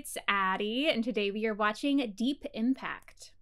it's Addie, and today we are watching Deep Impact.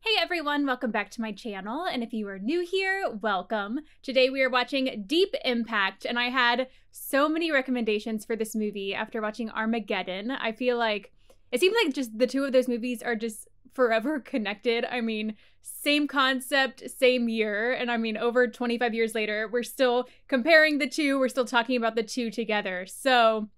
Hey everyone, welcome back to my channel, and if you are new here, welcome. Today we are watching Deep Impact, and I had so many recommendations for this movie after watching Armageddon. I feel like it seems like just the two of those movies are just forever connected. I mean, same concept, same year. And I mean, over 25 years later, we're still comparing the two, we're still talking about the two together. So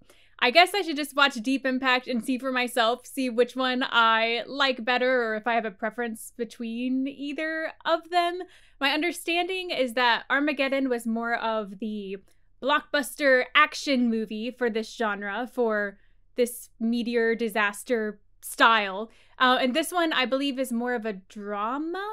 I guess I should just watch Deep Impact and see for myself, see which one I like better or if I have a preference between either of them. My understanding is that Armageddon was more of the blockbuster action movie for this genre, for this meteor disaster style. Uh, and this one, I believe, is more of a drama.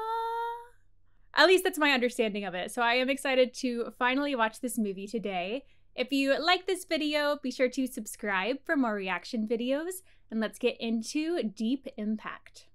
At least that's my understanding of it. So I am excited to finally watch this movie today. If you like this video, be sure to subscribe for more reaction videos. And let's get into Deep Impact.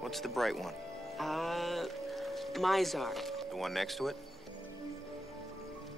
What's the bright one? Uh, Mizar. The one next to it?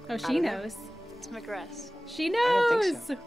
Oh, she don't know. knows. It's McGrath. She don't knows.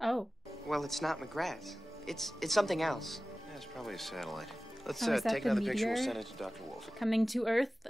Think so. Oh. Well, it's not McGrath. It's it's something else. Yeah, it's probably a satellite. Let's Oh, uh, take the another picture. We'll send it to Dr. Wolf. Coming to Earth.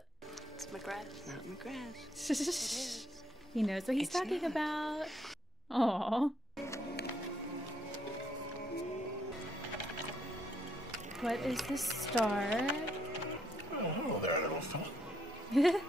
It's McGrath. Not McGrath. he knows what he's It's talking not. about. Oh. What is this star? Oh, hello there, little fella.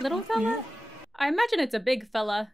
Little fella? I imagine it's a big fella.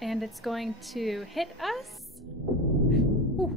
And it's going to hit us? Ooh.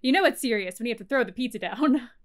You know it's serious when you have to throw the pizza down.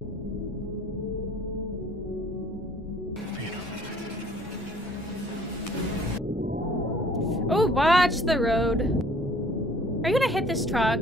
Oh, watch the road. Are you gonna hit this truck?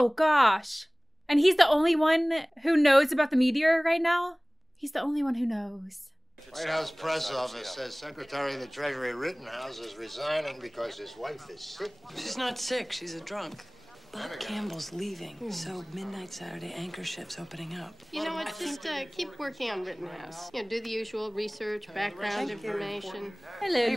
Oh gosh. And he's the only one who knows about the meteor right now? He's the only one who knows. White House press office says Secretary of the Treasury Rittenhouse is resigning because his wife is sick. She's not sick, she's a drunk. Bob Campbell's leaving, so midnight Saturday anchor shift's opening up. You know what? Just uh, keep working on Rittenhouse. You know, do the usual research, background information. Hello, Are you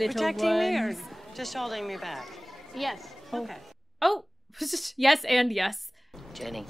little protecting me or just holding me back? Yes. Okay. Oh, yes and yes. Jenny,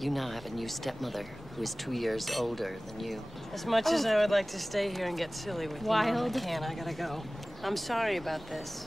you now have a new stepmother who is two years older than you. As much as oh. I would like to stay here and get silly with you, Wild. I can't. I gotta go. I'm sorry about this.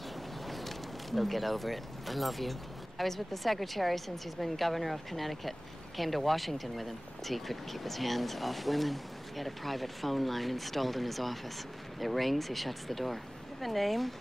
You'll get over it. I love you. I was with the secretary since he's been governor of Connecticut. Came to Washington with him. He could keep his hands off women. He had a private phone line installed in his office. It rings, he shuts the door. You have a name?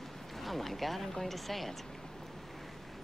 Oh my God, I'm going to say it.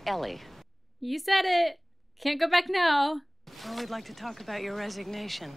Ellie. You said it. Can't go back now. Oh, we'd like to talk about your resignation.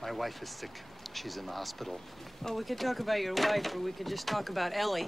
My wife is sick. She's in the hospital. Oh, we could talk about your wife, or we could just talk about Ellie.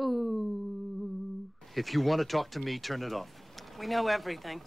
Ooh. If you want to talk to me, turn it off. We know everything.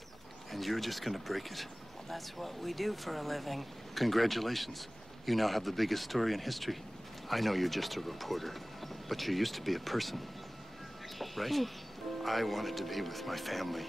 And you're just going to break it. Well, that's what we do for a living. Congratulations. You now have the biggest story in history. I know you're just a reporter, but you used to be a person, right? I wanted to be with my family.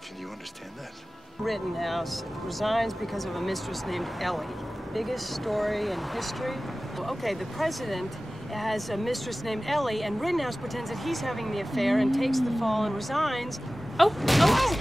Can you understand that? Rittenhouse resigns because of a mistress named Ellie. Biggest story in history? Okay, the president has a mistress named Ellie, and Rittenhouse pretends that he's having the affair and takes the fall and resigns. Oh, oh.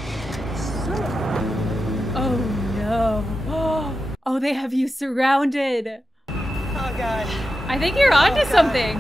Oh, oh no. Oh, they have you surrounded. Oh, God. I think you're oh, onto God. something.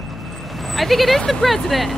I think it is the president.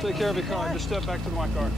Take care of your car. Just step back to my car.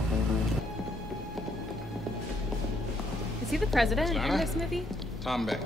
Is he the president in this movie? Tom Beck.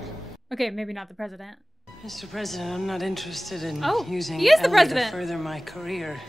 Okay, maybe not the president. Mr. President, I'm not interested in Oh, using he is the Ellie president. to further my career.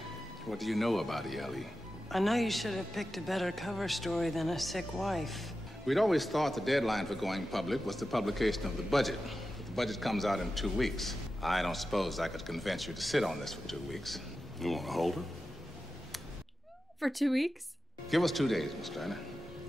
What do you know about Ellie? I know you should have picked a better cover story than a sick wife. We'd always thought the deadline for going public was the publication of the budget. But the budget comes out in two weeks. I don't suppose I could convince you to sit on this for two weeks. You want to hold her? For two weeks? Give us two days, Miss Turner.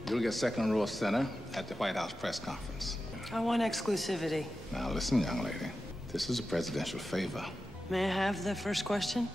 You'll get second row center at the White House press conference. I want exclusivity. Now, listen, young lady. This is a presidential favor. May I have the first question?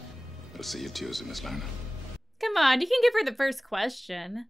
We'll see you Tuesday, Miss Lerner. Come on, you can give her the first question.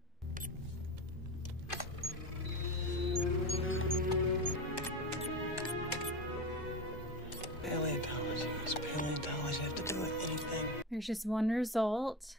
Paleontology. Does paleontology have to do with anything? There's just one result.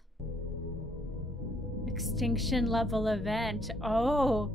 Extinction level event. Oh,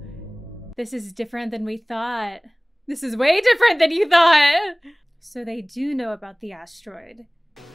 this is different than we thought. This is way different than you thought. So they do know about the asteroid.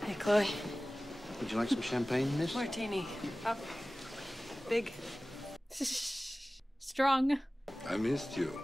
Hey, Chloe. Would you like some champagne, miss? Martini. Up. Big. Strong. I missed you.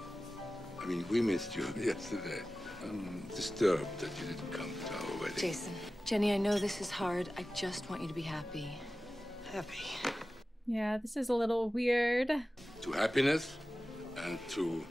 I mean, we missed you yesterday. I'm disturbed that you didn't come to our wedding. Jason. Jenny, I know this is hard. I just want you to be happy. Happy. Yeah, this is a little weird. To happiness and to.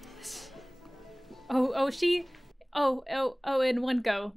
Oh, oh, she. Oh, oh, oh, in one go.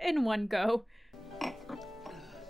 In one go.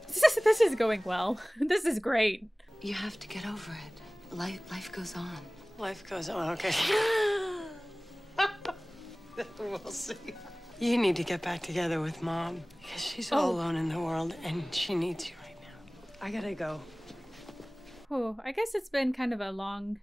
This is, this is going well. This is great. You have to get over it. Life, life goes on. Life goes on, okay. we'll see. You need to get back together with mom because she's oh. all Oh. alone in the world and she needs you right now. I gotta go. Oh, I guess it's been kind of a long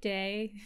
day.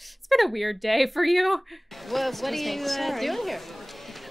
It's been a weird day for you. Well, what are you uh, doing here?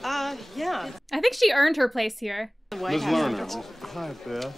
Uh, yeah. I think she earned her place here. Miss Lerner. Hi, Beth.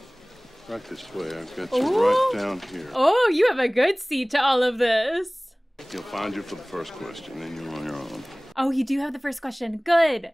Right this way. I've got you Ooh. right down here. Oh, you have a good seat to all of this. He'll find you for the first question, then you're on your own. Oh, you do have the first question. Good.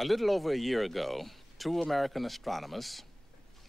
A little over a year ago, two American astronomers,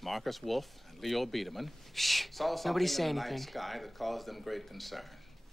Marcus Wolf and Leo Biederman, saw something Nobody say in the night anything. sky that caused them great concern.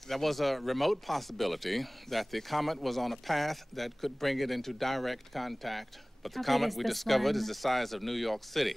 There was a remote possibility that the comet was on a path that could bring it into direct contact, but the How comet we discovered one? is the size of New York City,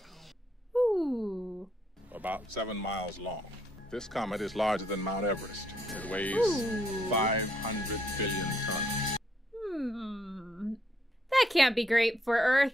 Ooh. about seven miles long. This comet is larger than Mount Everest. It weighs Ooh. 500 billion tons. Hmm. That can't be great for Earth.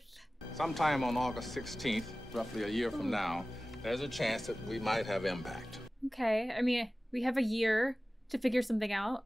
Sometime on August 16th, roughly a year from now, there's a chance that we might have impact. Okay. I mean, we have a year to figure something out.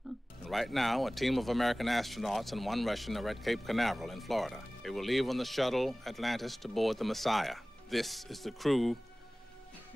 Right now, a team of American astronauts and one Russian are at Cape Canaveral in Florida. They will leave on the shuttle Atlantis to board the Messiah. This is the crew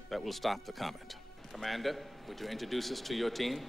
that will stop the comet. Commander, would you introduce us to your team?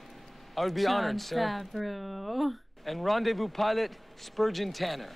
I would be Jon honored, sir. Favreau. And rendezvous pilot Spurgeon Tanner.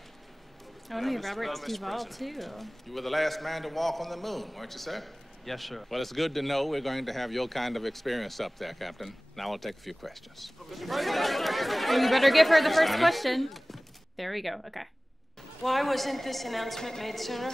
Oh, no, Robert Duvall, too. You were the last man to walk on the moon, weren't you, sir? Yes, sir. Well, it's good to know we're going to have your kind of experience up there, Captain. Now I'll take a few questions. Oh, you better give her the first question. There we go. Okay. Why wasn't this announcement made sooner?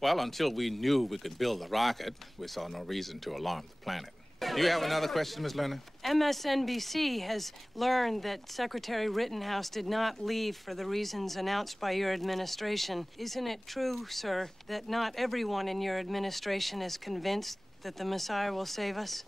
Well, until we knew we could build the rocket, we saw no reason to alarm the planet. You have another question, Ms. Lerner? MSNBC has learned that Secretary Rittenhouse did not leave for the reasons announced by your administration. Isn't it true, sir, that not everyone in your administration is convinced that the Messiah will save us?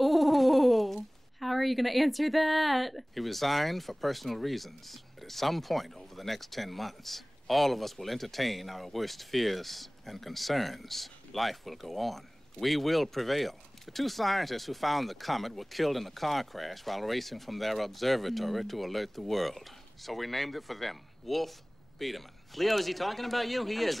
Ooh. How are you going to answer that? He resigned for personal reasons. But at some point over the next 10 months, all of us will entertain our worst fears and concerns. Life will go on. We will prevail. The two scientists who found the comet were killed in a car crash while racing from their observatory hmm. to alert the world. So we named it for them Wolf Biederman. Leo, is he talking about you? He is,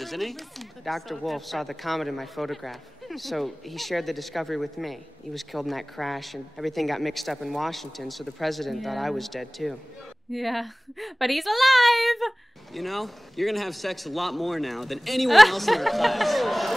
isn't he? Dr. Wolf saw the comet in my photograph. So he shared the discovery with me. He was killed in that crash, and everything got mixed up in Washington, so the president thought I was dead too. Yeah. But he's alive. You know, you're gonna have sex a lot more now than anyone else in our class.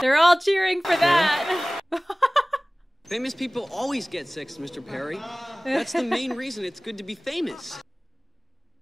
They're all cheering for that. Famous people always get sex, Mr. Perry. That's the main reason it's good to be famous.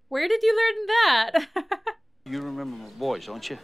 Where did you learn that? You remember my boys, don't you?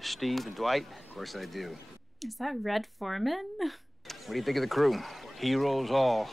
Steve and Dwight? Of course I do. Is that Red Foreman? What do you think of the crew? Heroes all.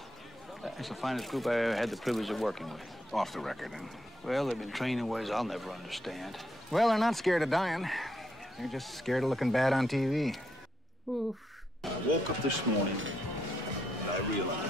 It's the finest group I ever had the privilege of working with. Off the record, then. Well, they've been trained in ways I'll never understand. Well, they're not scared of dying. They're just scared of looking bad on TV. Oof. I woke up this morning and I realized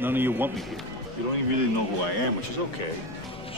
none of you want me here. You don't even really know who I am, which is okay.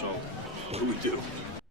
So, what do we do?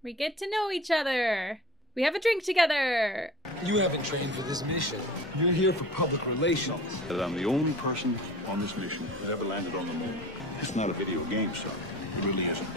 We get to know each other. We have a drink together. You haven't trained for this mission. You're here for public relations. That I'm the only person on this mission that ever landed on the moon. It's not a video game, son. It really isn't.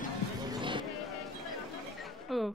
Oof.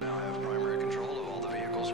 Now have primary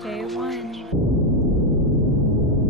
Day one.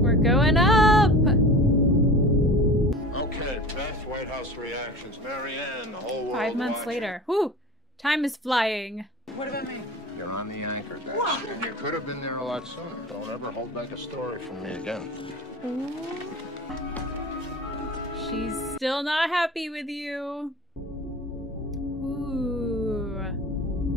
We're going up. Okay, best White House reactions. Marianne, the whole world Five months watching. later. Whew. Time is flying. What do that mean? You're on the anchor deck. And you could have been there a lot sooner. Don't ever hold back a story from me again. She's still not happy with you. Ooh.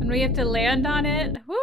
And we have to land on it. Woo!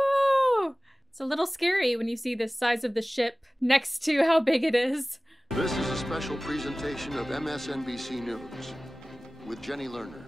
It's a little scary when you see the size of the ship next to how big it is. This is a special presentation of MSNBC News with Jenny Lerner.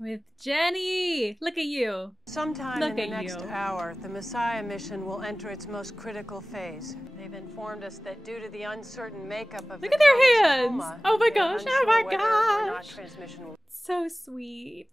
With Jenny! Look at you. Sometime Look in the next you. hour, the Messiah mission will enter its most critical phase. They've informed us that due to the uncertain makeup of Look the at their hands. coma, Oh my gosh, oh my whether not gosh. transmission So sweet.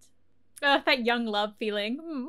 Oh, that young love feeling. Hmm.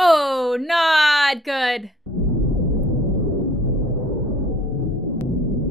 Oh. Not good.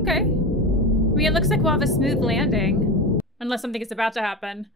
Okay. I mean, it looks like we'll have a smooth landing. Unless something is about to happen.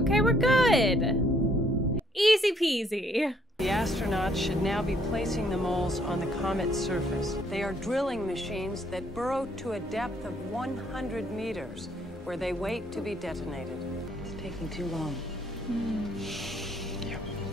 Okay, we're good. Easy peasy. The astronauts should now be placing the moles on the comet's surface. They are drilling machines that burrow to a depth of 100 meters, where they wait to be detonated. It's taking too long. Hmm.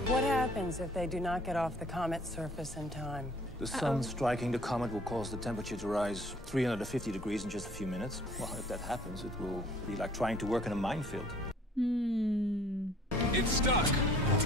What happens if they do not get off the comet's surface in time? The sun striking the comet will cause the temperature to rise 350 degrees in just a few minutes. Well, if that happens, it will be like trying to work in a minefield. Hmm. It's stuck.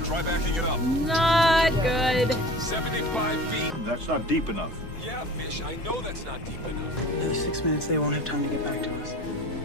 Try backing it up. Not good. 75 feet. That's not deep enough. Yeah, Fish, I know that's not deep enough. In six minutes, they won't have time to get back to us.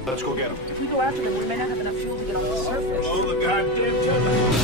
Let's go get them. If we go after them, we may not have enough fuel to get on the surface. Oh, the goddamn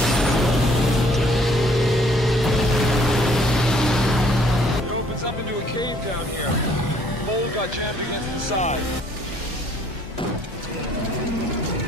Hole got against the side.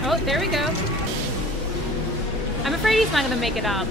Oh, there we go. I'm afraid he's not gonna make it up.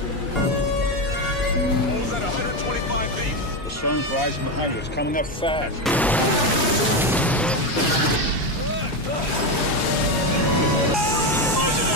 Hole's at 125 feet. The sun's rising behind. It's coming up fast.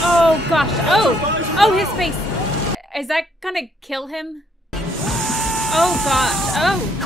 Oh gosh. Oh, oh, his face. Is that gonna kill him? Oh gosh. Oh.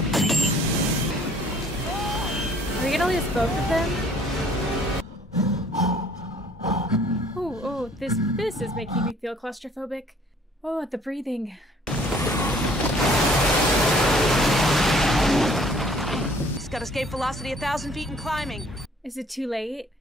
Are we gonna lose both of them? Oh, oh, this this is making me feel claustrophobic. Oh, the breathing. It's got escape velocity a thousand feet and climbing. Is it too late?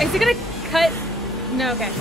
Is it gonna cut? No, okay.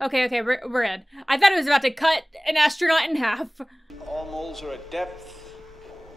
Okay, okay, we're, we're in. I thought it was about to cut an astronaut in half. All moles are at depth.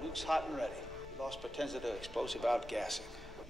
Nuke's hot and ready. Lost Partenza to explosive outgassing.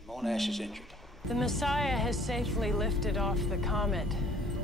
Monash is injured. The Messiah has safely lifted off the comet,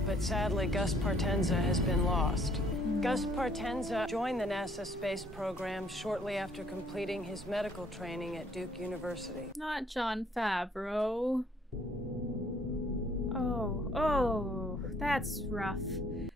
but sadly, Gus Partenza has been lost. Gus Partenza joined the NASA space program shortly after completing his medical training at Duke University. Not Jon Favreau. Oh, oh, that's rough.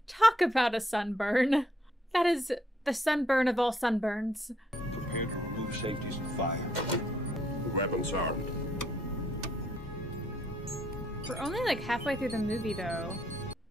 Talk about a sunburn. That is the sunburn of all sunburns. Prepare to safeties and fire. Weapons armed. We're only like halfway through the movie though.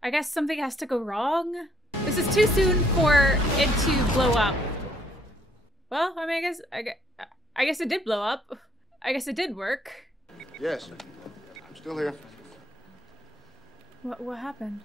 I guess something has to go wrong? This is too soon for it to blow up. Well, I mean, I guess, I guess, I guess it did blow up. I guess it did work. Yes, I'm still here. What, what happened?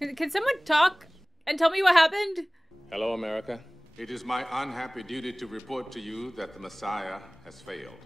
Can, can someone talk and tell me what happened? Hello, America. It is my unhappy duty to report to you that the Messiah has failed.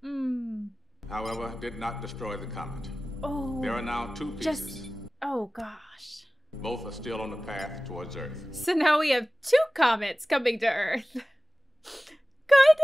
Hmm. However, did not destroy the comet. Oh. There are now two pieces. Just. Oh gosh. Both are still on the path towards Earth. So now we have two comets coming to Earth. Good.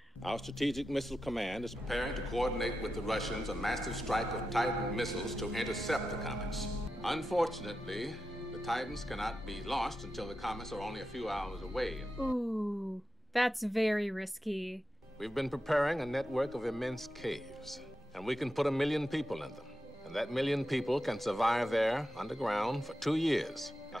Our Strategic Missile Command is preparing to coordinate with the Russians a massive strike of Titan missiles to intercept the comets. Unfortunately, the Titans cannot be launched until the comets are only a few hours away. Ooh, that's very risky. We've been preparing a network of immense caves, and we can put a million people in them. And that million people can survive there underground for two years. A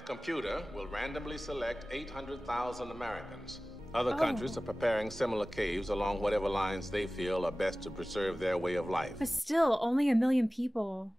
computer will randomly select 800,000 Americans. Other Oh. countries are preparing similar caves along whatever lines they feel are best to preserve their way of life. But still, only a million people.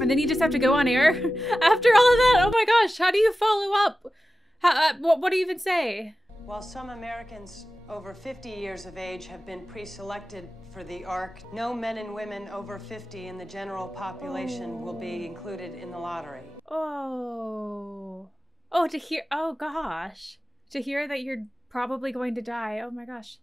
And then you just have to go on air after all of that. Oh my gosh, how do you follow up? How, uh, what, what do you even say? While some Americans over 50 years of age have been pre-selected for the ARC, no men and women over 50 in the general population will be included in the lottery. Oh. Oh, to hear. Oh, gosh. To hear that you're probably going to die. Oh, my gosh.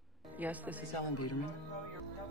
Yes, this is Ellen Biederman.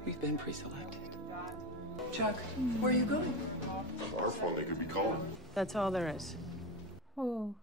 We've been pre-selected. Chuck, where are you going? Our phone, they could be calling. That's all there is. Oh.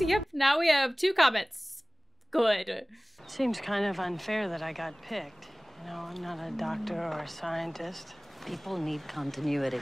yep, now we have two comments. Good. Seems kind of unfair that I got picked. You know, I'm not a doctor or a scientist. People need continuity.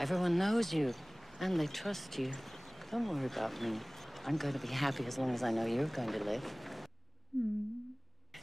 Everyone knows you, and they trust you. Don't worry about me. I'm going to be happy as long as I know you're going to live. Hmm.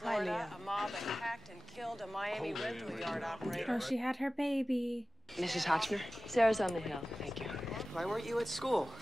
Florida, a mob attacked and killed a Miami rental yard operator. Oh, she had her baby. Mrs. Hotchner? Sarah's on the hill. Thank you. Why weren't you at school?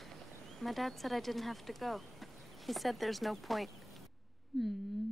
My dad said I didn't have to go. He said there's no point. Hmm.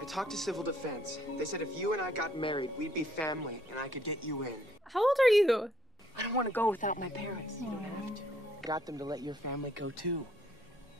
I talked to civil defense. They said if you and I got married, we'd be family, and I could get you in. How old are you? I don't want to go without my parents. You don't have to. Got them to let your family go too.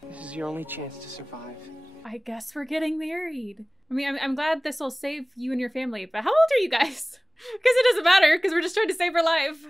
This is your only chance to survive. I guess we're getting married. I mean, I'm, I'm glad this will save you and your family, but how old are you guys? Because it doesn't matter, because we're just trying to save her life.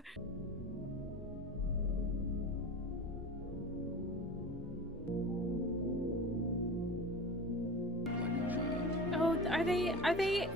Oh, are they are they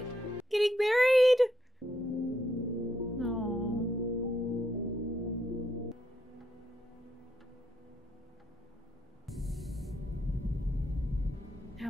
getting married?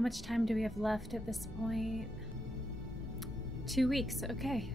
Much time do we have left at this point? Two weeks, okay.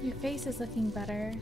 Your face is looking better.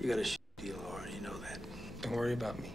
You got a sh- deal, Laura. You know that. Don't worry about me.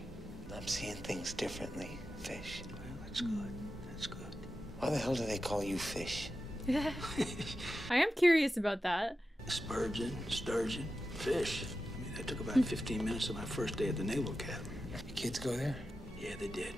I'm seeing things differently, Fish. Well, that's good. That's good. Why the hell do they call you Fish? I am curious about that. Spurgeon, sturgeon, fish. I mean, that took about 15 minutes of my first day at the Naval Academy. The kids go there? Yeah, they did.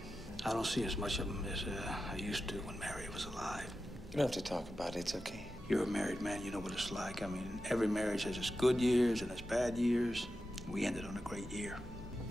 I don't see as much of them as uh, I used to when Mary was alive. You don't have to talk about it. It's okay. You're a married man, you know what it's like. I mean, every marriage has its good years and its bad years. We ended on a great year.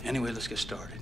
Anyway, let's get started.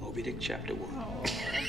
Moby Dick chapter one.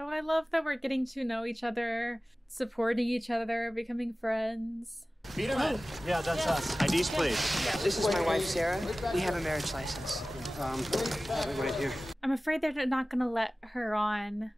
Oh, I love that we're getting to know each other, supporting each other, becoming friends. Biederman? Yeah, that's us. IDs, please. This is my wife, Sarah. We have a marriage license. Um, right here. I'm afraid they're not gonna let her on.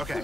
Okay.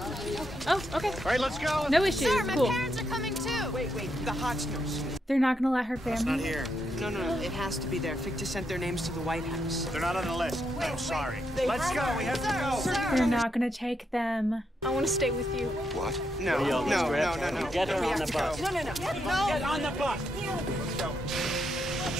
Oh, okay. All right, let's go. No issues. Sir, my cool. parents are coming too. Wait, wait, the hot Hotchners. They're not gonna let her family. That's not here. No, no, no, it has to be there. Ficta sent their names to the White House. They're not on the list. I'm sorry. They- Let's go. We have to go. Sir. They're not gonna take them. I want to stay with you. What? No, no, no, no, no. no. Get her We on the bus. go. No, no, no. Get on the bus.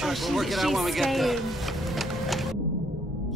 Oh, we'll work it out when we she's get there.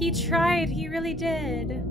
Staying. He tried. He really did.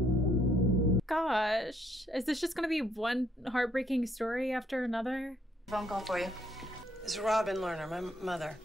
Gosh, is this just gonna be one heartbreaking story after another? Phone call for you. It's Robin Lerner, my mother.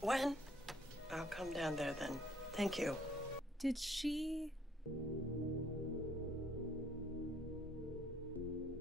When? I'll come down there then. Thank you. Did she?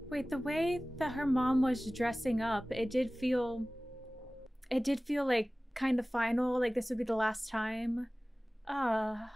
Wait, the way that her mom was dressing up, it did feel. It did feel like kind of final, like this would be the last time. Ah.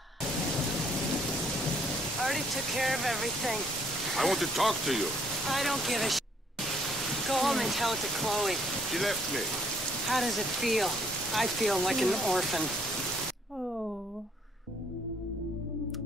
I already took care of everything. I want to talk to you. I don't give a sh. Go home and tell it to Chloe. She left me. How does it feel? I feel like an orphan. Oh.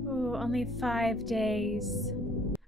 Oh, only five days.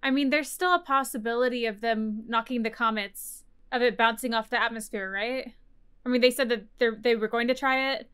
I mean, there's still a possibility of them knocking the comets, of it bouncing off the atmosphere, right? I mean, they said that they they were going to try it.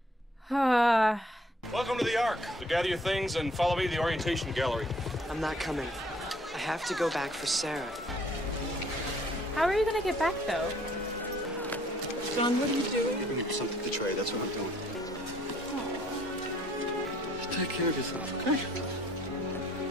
Ah. Welcome to the Ark. So gather your things and follow me to the orientation gallery. I'm not coming. I have to go back for Sarah. How are you gonna get back though? John, what are you doing? Giving you something to try. That's what I'm doing. Take care of yourself, okay?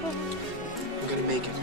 I'm gonna make it.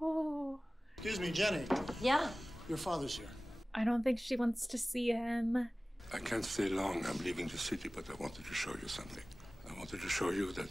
Oh. Excuse me, Jenny. Yeah. Your father's here. I don't think she wants to see him. I can't stay long. I'm leaving the city, but I wanted to show you something. I wanted to show you that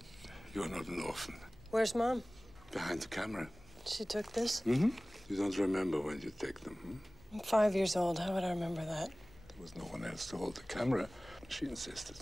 you're not an orphan. Where's mom? Behind the camera. She took this? Mm-hmm. You don't remember when you take them, hmm? I'm five years old. How would I remember that? There was no one else to hold the camera. She insisted.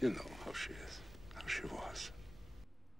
You know how she is, how she was.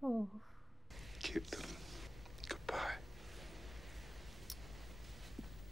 Oh. Keep them.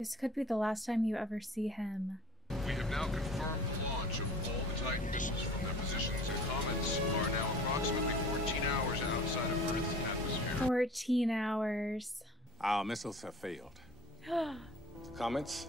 This could be the last time you ever see him. We have now confirmed the launch of all the Titan missions from their positions and comets are now approximately 14 hours outside of Earth's atmosphere. 14 hours. Our missiles have failed. The comets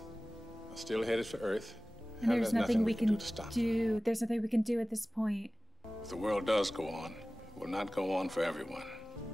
are still headed for Earth. And there's nothing we can can do to stop them. do. There's nothing we can do at this point. If the world does go on, it will not go on for everyone.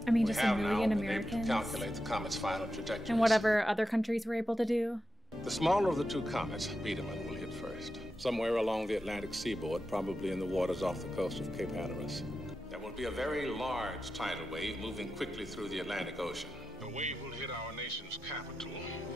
I mean, we just have a now million been able Americans. to calculate the comet's final trajectory. And whatever other countries were able to do. The smaller of the two comets, Biederman, will hit first. Somewhere along the Atlantic seaboard, probably in the waters off the coast of Cape Hatteras. There will be a very large tidal wave moving quickly through the Atlantic Ocean. The wave will hit our nation's capital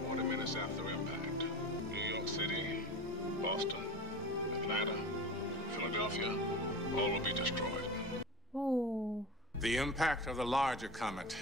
40 minutes after impact. New York City, Boston, Atlanta, Philadelphia, all will be destroyed. Oh. The impact of the larger comet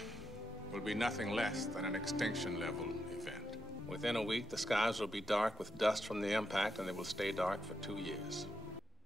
will be nothing less than an extinction level event. Within a week, the skies will be dark with dust from the impact, and they will stay dark for two years.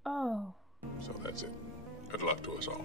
Oh. So that's it. Good luck to us all.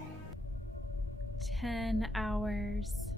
10 hours.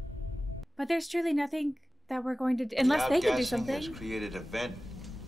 But there's truly nothing that we're going to do. Unless they can do Outgassing something. has created a vent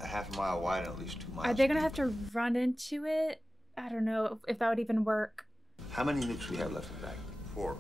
a half a mile wide and at least two miles. Are they going to have to run into it? I don't know if that would even work. How many nukes we have left in back? Four.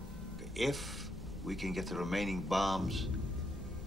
If we can get the remaining bombs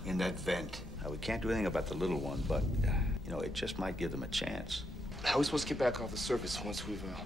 in that vent, now, we can't do anything about the little one, but uh, you know it just might give them a chance. How are we supposed to get back off the surface once we've uh,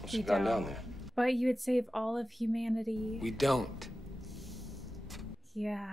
once We we've gone down don't. there? But you would save all of humanity. We don't. Yeah.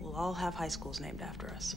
We'll all have high schools named after us.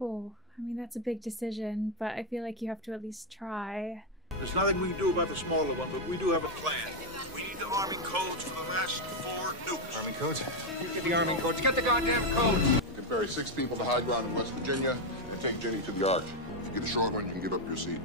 Oh, I mean, that's a big decision, but I feel like you have to at least try. There's nothing we can do about the smaller one, but we do have a plan. We need the Army codes for the last four nukes. Army codes? You get the Army codes. Get the goddamn codes. You can ferry six people to high ground in West Virginia and take Jenny to the Ark. If you get a short one, you can give up your seat.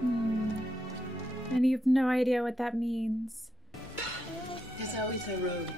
Hmm. And you have no idea what that means. There's always a road.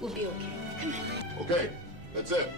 We'll be okay. Come on. Okay, that's it.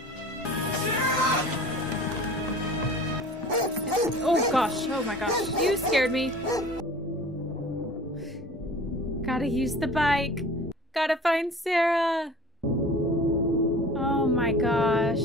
Oh gosh, oh my gosh. You scared me. Gotta use the bike. Gotta find Sarah. Oh my gosh.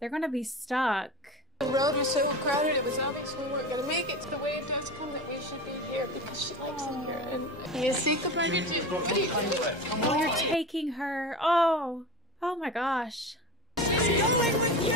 They're gonna be stuck. The road was so crowded, it was obvious we weren't gonna make it. To the way it does come that we should be here because she likes oh. it here. And you see the burger too. What are you doing? Oh, you're taking her. Oh. Oh my gosh. She's going with you!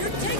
You're taking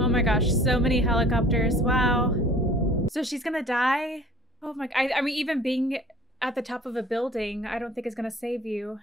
Oh my gosh, so many helicopters. Wow. So she's gonna die? Oh my I, I mean even being at the top of a building, I don't think is gonna save you.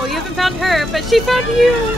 Oh, you haven't found her, but she found you!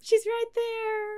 She's right there.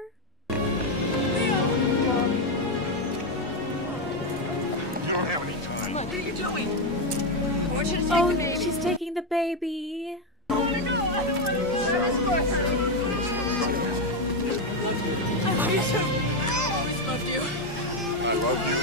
Oh, what are you doing? I want you to take Oh, the baby. she's taking the baby. Oh my god! I don't want to I love you too. I always loved you. I love you.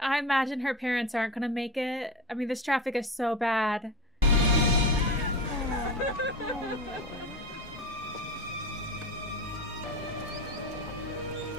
I imagine her parents aren't gonna make it. I mean, this traffic is so bad.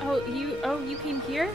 Oh, you oh you came here?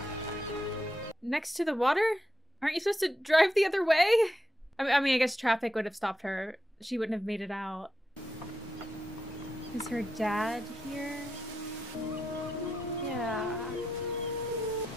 Next to the water? Aren't you supposed to drive the other way? I mean, I mean, I guess traffic would have stopped her. She wouldn't have made it out. Is her dad here? Yeah.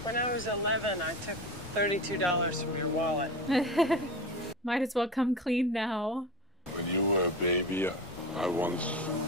When I was 11, I took $32 from your wallet. Might as well come clean now. When you were a baby, I once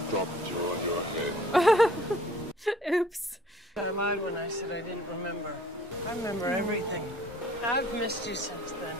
dropped you on your head. Oops. I lied when I said I didn't remember. I remember everything. I've missed you since then.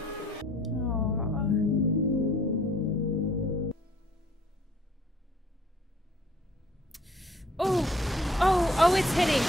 Oh, oh, oh, it's hitting.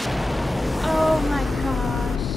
Oh my gosh.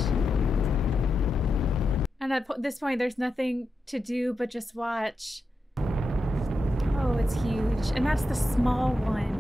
And at this point, there's nothing to do but just watch. Oh, it's huge. And that's the small one.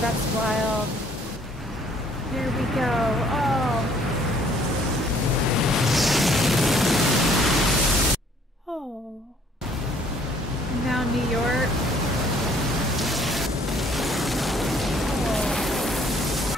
That's wild. Here we go. Oh. Oh. Now New York. Oh.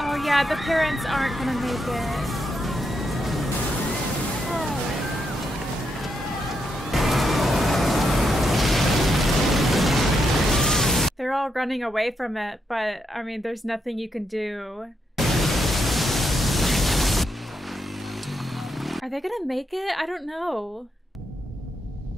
oh yeah, the parents aren't gonna make it. They're all running away from it, but I mean, there's nothing you can do. Are they gonna make it? I don't know.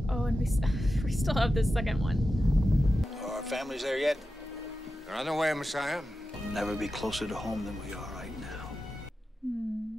Oh, and we, we still have this second one. Are our families there yet? They're on their way, Messiah. We'll never be closer to home than we are right now. Hmm.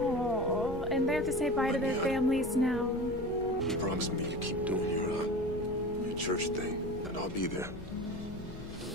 Oh, and they have to say bye to their families now. You promise me you keep doing your, uh, your church thing, and I'll be there.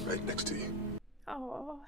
Right next to you. Oh.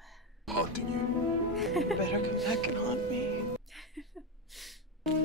Haunting you. You better come back and haunt me.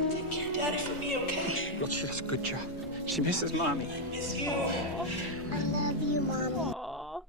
Take care, Daddy, for me, okay? Well, she does a good job. She misses mommy. I miss you. I love you, Mom.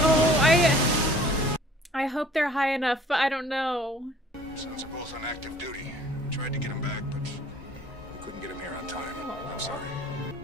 Oh, I I hope they're high enough, but I don't know. Sons are both on active duty. We tried to get him back, but we couldn't get him here on time. I'm sorry.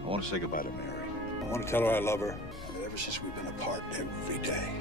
I want to say goodbye to Mary. I want to tell her I love her. But ever since we've been apart, every day,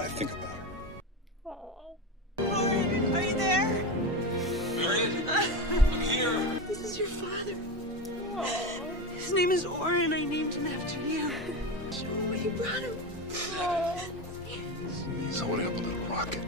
I think about her. Are you there? Mary, I'm here. This is your father. His name is Orin. I named him after you. Show him where you brought him. He's holding up a little rocket.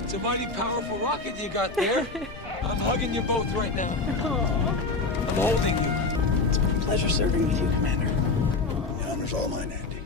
It's a mighty powerful rocket you got there. I'm hugging you both right now. I'm holding you. It's been a pleasure serving with you, Commander. The honor's all mine, Andy.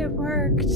It worked.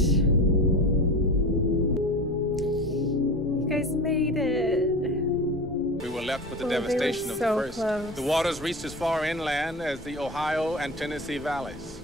You guys made it. We were left with the Oh, devastation of so the first. close. The waters reached as far inland as the Ohio and Tennessee valleys.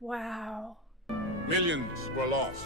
Wow. Millions were lost.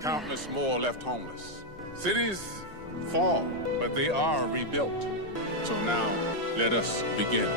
Countless more left homeless. Cities fall, but they are rebuilt. So now, let us begin.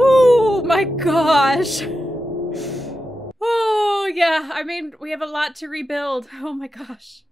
Oh my gosh. Oh yeah, I mean we have a lot to rebuild. Oh my gosh.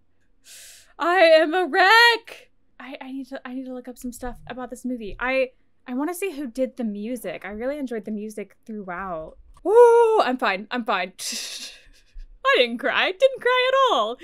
I am a wreck. I, I need to I need to look up some stuff about this movie. I I want to see who did the music. I really enjoyed the music throughout. Oh, I'm fine. I'm fine. I didn't cry. Didn't cry at all.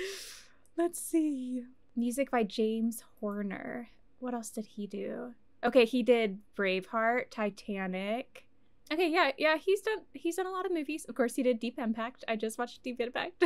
Let's see. Music by James Horner. What else did he do? Okay, he did Braveheart, Titanic. Okay, yeah, yeah, he's done he's done a lot of movies. Of course, he did Deep Impact. I just watched Deep Impact.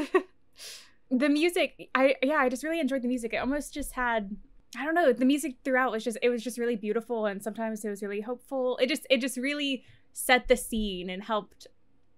the music, I yeah, I just really enjoyed the music. It almost just had I don't know, the music throughout was just it was just really beautiful and sometimes it was really hopeful. It just it just really set the scene and helped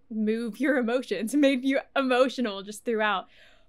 move your emotions, made you emotional just throughout.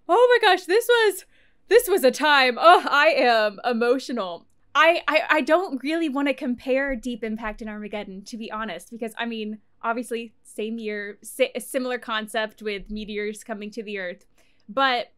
Oh my gosh, this was this was a time. Oh, I am emotional. I I, I don't really want to compare Deep Impact and Armageddon to be honest, because I mean, obviously same year, si- similar concept with meteors coming to the Earth, but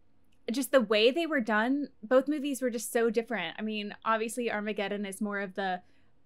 just the way they were done, both movies were just so different. I mean, obviously Armageddon is more of the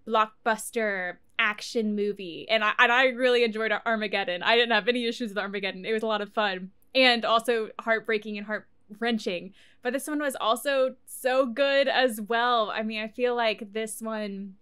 blockbuster action movie, and I and I really enjoyed Armageddon. I didn't have any issues with Armageddon. It was a lot of fun and also heartbreaking and heart wrenching. But this one was also so good as well. I mean, I feel like this one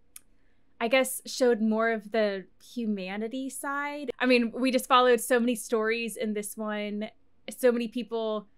I guess showed more of the humanity side. I mean, we just followed so many stories in this one. So many people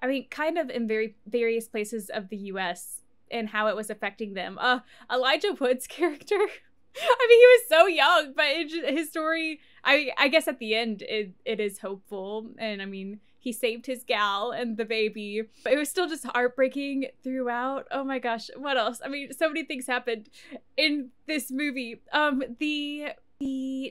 I mean, kind of in very various places of the US and how it was affecting them. Uh Elijah Wood's character I mean, he was so young, but it, his story, I I guess at the end it, it is hopeful. And I mean, he saved his gal and the baby. But it was still just heartbreaking throughout. Oh my gosh, what else? I mean, so many things happened in this movie. Um the the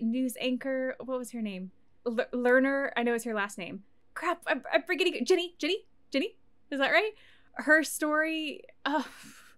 news anchor, what was her name? L- Lerner, I know is her last name. Crap, I'm, I'm forgetting. Jenny, Jenny, Jenny, is that right? Her story. Uh,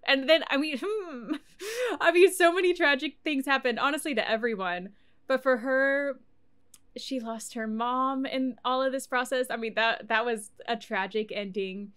and then I mean, hmm, I mean, so many tragic things happened, honestly, to everyone. But for her, she lost her mom in all of this process. I mean, that that was a tragic ending.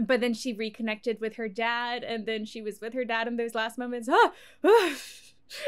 But then she reconnected with her dad, and then she was with her dad in those last moments. Ah, ah.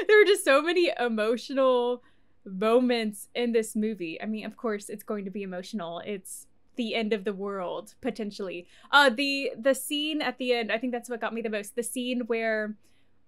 There were just so many emotional moments in this movie. I mean, of course, it's going to be emotional. It's the end of the world potentially. Uh the the scene at the end, I think that's what got me the most. The scene where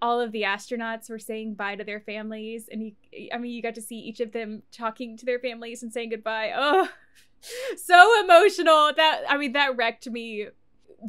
all of the astronauts were saying bye to their families and you I mean you got to see each of them talking to their families and saying goodbye. Oh, so emotional. That I mean that wrecked me.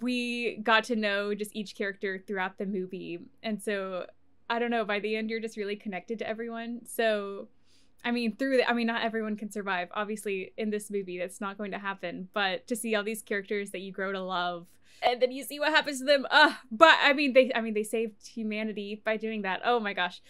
We got to know just each character throughout the movie. And so I don't know, by the end you're just really connected to everyone. So I mean, through the, I mean, not everyone can survive. Obviously, in this movie, that's not going to happen. But to see all these characters that you grow to love, and then you see what happens to them. Uh, but I mean, they, I mean, they saved humanity by doing that. Oh my gosh.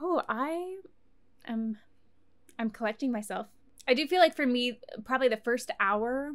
Oh, I am, I'm collecting myself. I do feel like for me, probably the first hour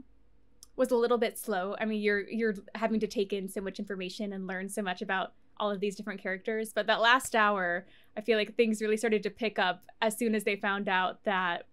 was a little bit slow. I mean, you're you're having to take in so much information and learn so much about all of these different characters. But that last hour, I feel like things really started to pick up as soon as they found out that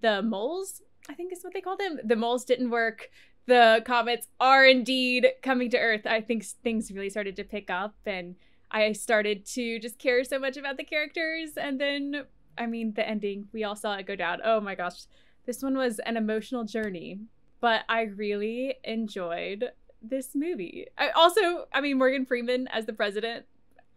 the moles, I think is what they call them, the moles didn't work. The comets are indeed coming to Earth. I think things really started to pick up, and I started to just care so much about the characters. And then, I mean, the ending, we all saw it go down. Oh my gosh, this one was an emotional journey, but I really enjoyed this movie. I also, I mean, Morgan Freeman as the president.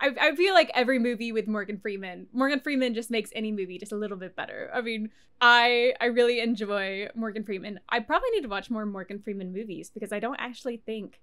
I, I feel like every movie with Morgan Freeman, Morgan Freeman just makes any movie just a little bit better. I mean, I I really enjoy Morgan Freeman. I probably need to watch more Morgan Freeman movies because I don't actually think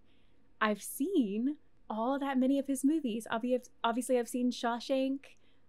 I've seen all that many of his movies. Obviously, I've seen Shawshank.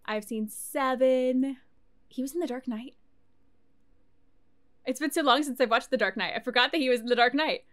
I've seen Seven. He was in The Dark Knight. It's been so long since I've watched The Dark Knight. I forgot that he was in The Dark Knight.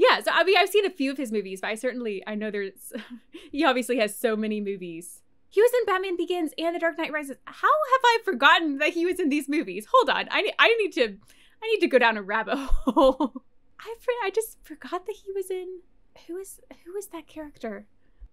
Yeah, so I mean, I've seen a few of his movies, but I certainly I know there's he obviously has so many movies. He was in Batman Begins and The Dark Knight Rises. How have I forgotten that he was in these movies? Hold on, I I need to I need to go down a rabbit hole. I I just forgot that he was in who is who is that character?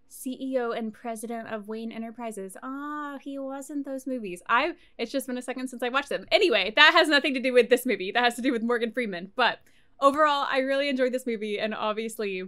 CEO and president of Wayne Enterprises. Ah, oh, he was in those movies. I it's just been a second since I watched them. Anyway, that has nothing to do with this movie. That has to do with Morgan Freeman. But overall, I really enjoyed this movie, and obviously,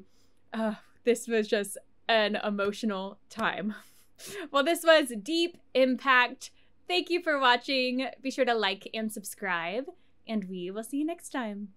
uh, this was just an emotional time. well, this was Deep Impact. Thank you for watching. Be sure to like and subscribe, and we will see you next time.